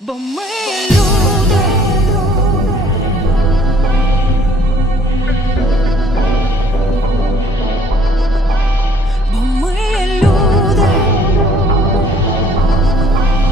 бо ми люди. Бо ми люди.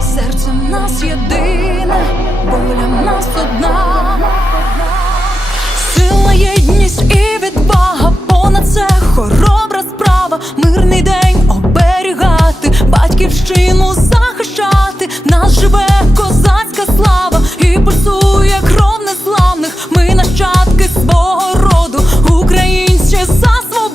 Серце в нас єдине, боля в нас одна. Сила, єдність і відвага, понад це хоробра справа, мирний день оберігати батьківщину.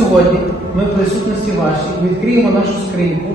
сьогодні ми в присутності вашій відкриємо нашу скриньку,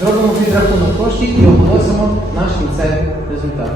зробимо підрахунок коштів і оголосимо наш кінцевий результат.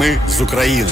Ми з України.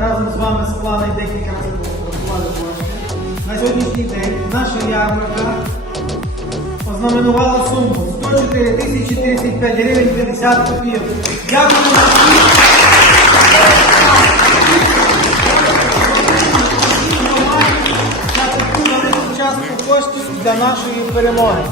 разом з вами склали декілька разів кошти. На сьогоднішній день наша ярмарка ознаменувала суму 104 тисячі 35 гривень 50 копійок. Дякую таку всім частку коштів для нашої перемоги.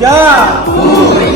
Дякуємо!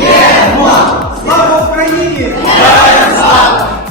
Слава Україні! Слава!